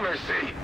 mercy!